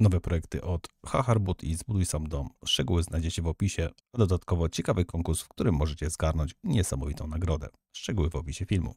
Nowe projekty od Hacharbut i Zbuduj Sam Dom. Szczegóły znajdziecie w opisie, a dodatkowo ciekawy konkurs, w którym możecie zgarnąć niesamowitą nagrodę. Szczegóły w opisie filmu.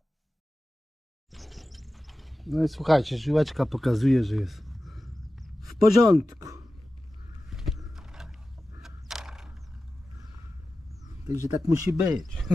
No i słuchajcie, żyłeczka pokazuje, że jest w porządku. Także tak musi być.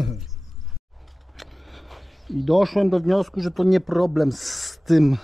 I doszłem do wniosku, że to nie problem z tym,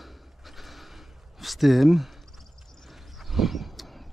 z tym,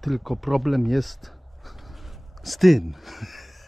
tylko problem jest z tym.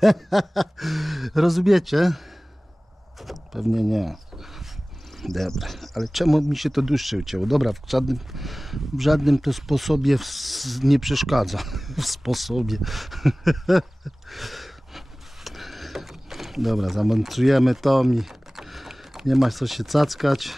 Rozumiecie? Pewnie nie. Dobra, ale czemu mi się to dłuższe ucięło? Dobra, w żadnym, w żadnym to sposobie w, nie przeszkadza. W sposobie. Dobra, zamontujemy to mi. Nie ma co się cackać.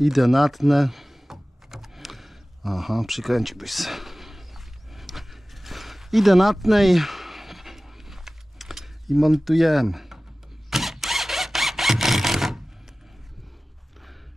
Idę na tnę. Aha, przykręciłbyś se. I, i montujemy.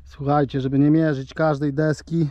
Słuchajcie, żeby nie mierzyć każdej deski,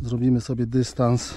zrobimy sobie dystans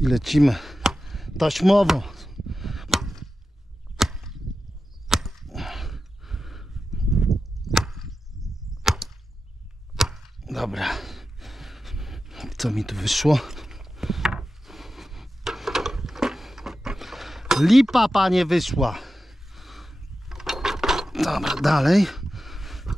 i lecimy taśmowo. Dobra. Co mi tu wyszło? Lipa panie wyszła. Dobra, dalej.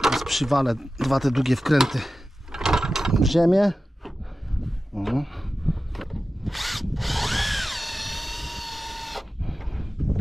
Teraz przywalę dwa te długie wkręty w ziemię. O.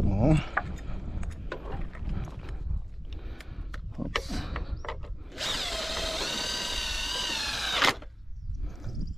O. Hops.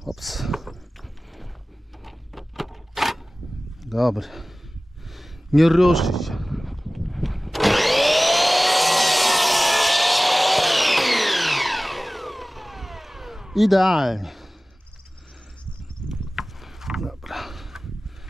Hops. Dobra. Nie ruszy się. Idealnie. Dobra.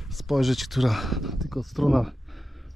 Spojrzeć, która tylko strona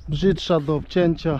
brzydsza do obcięcia.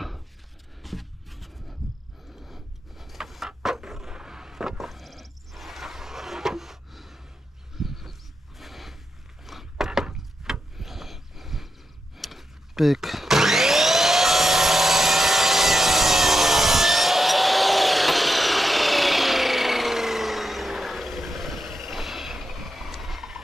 Pyk.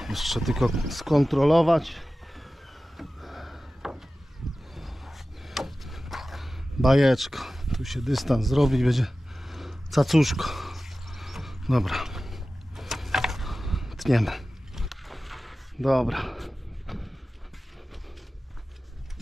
Jeszcze tylko skontrolować. Bajeczko. Tu się dystans zrobi będzie cacuszko. Dobra. Tniemy. Dobra.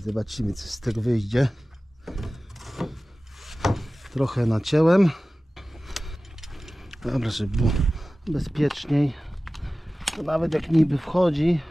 Zobaczymy co z tego wyjdzie. Trochę nacięłem. Dobra, żeby było bezpieczniej to nawet jak niby wchodzi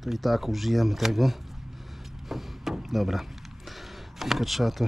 to i tak użyjemy tego dobra tylko trzeba to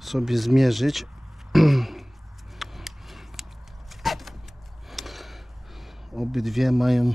sobie zmierzyć obydwie mają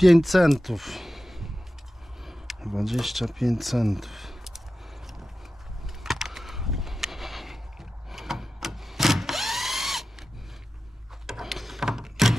25 centów 25 centów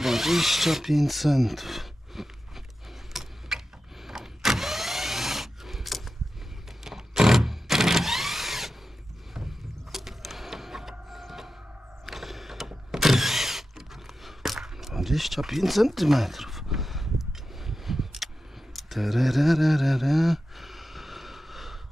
Dwadzieścia pięć centów. Dwadzieścia pięć centymetrów.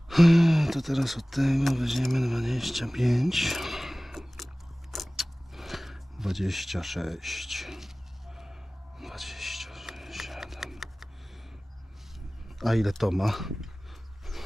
Hmm, To teraz od tego weźmiemy 25. 26 26 7 A ile to ma?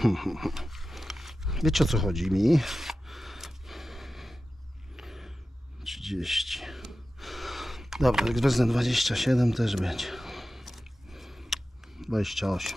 Wiecie o co chodzi mi? 30 Dobra, jak wezmę 27 też będzie 28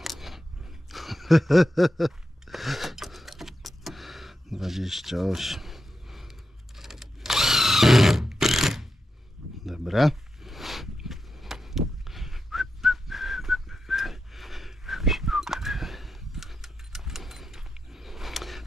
28 Dobra.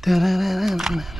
Dobra.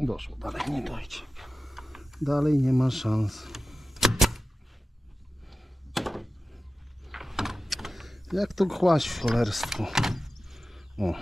Doszło, dalej nie dojdzie. Dalej nie ma szans. Jak to kłaść w cholerstwo? O.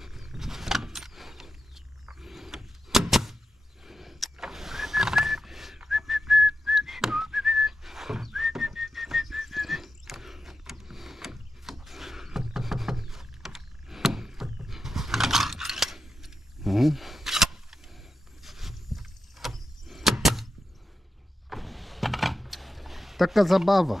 Taka zabawa.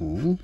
Mhm.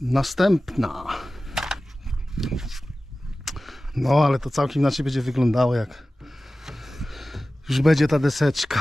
Następna. No, ale to całkiem inaczej będzie wyglądało, jak już będzie ta deseczka.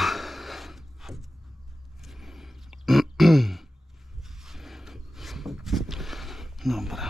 Dobra.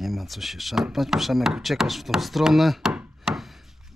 Nie ma co się szarpać. Przemek, uciekasz w tą stronę.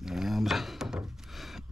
Dobra.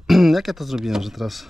Jak ja to zrobiłem, że teraz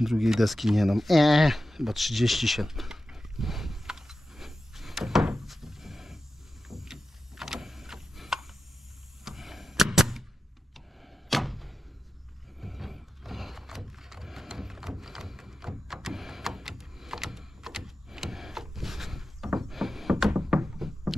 drugiej deski nie mam? Eee, chyba 30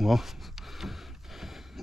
O.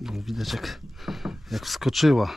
Było widać jak, jak wskoczyła.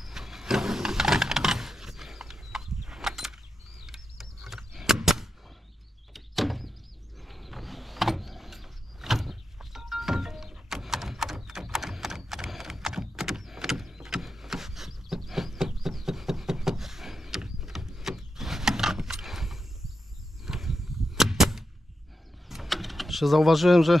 Jeszcze zauważyłem, że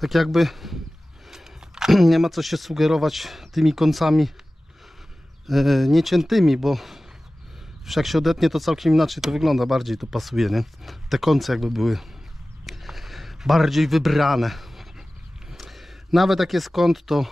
tak jakby nie ma co się sugerować tymi końcami e, nieciętymi, bo już jak się odetnie to całkiem inaczej to wygląda, bardziej to pasuje, nie? Te końce jakby były bardziej wybrane. Nawet jak jest kąt, to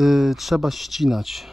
y, trzeba ścinać.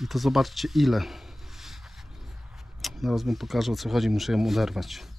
I to zobaczcie ile. Zaraz wam pokażę o co chodzi, muszę ją oderwać.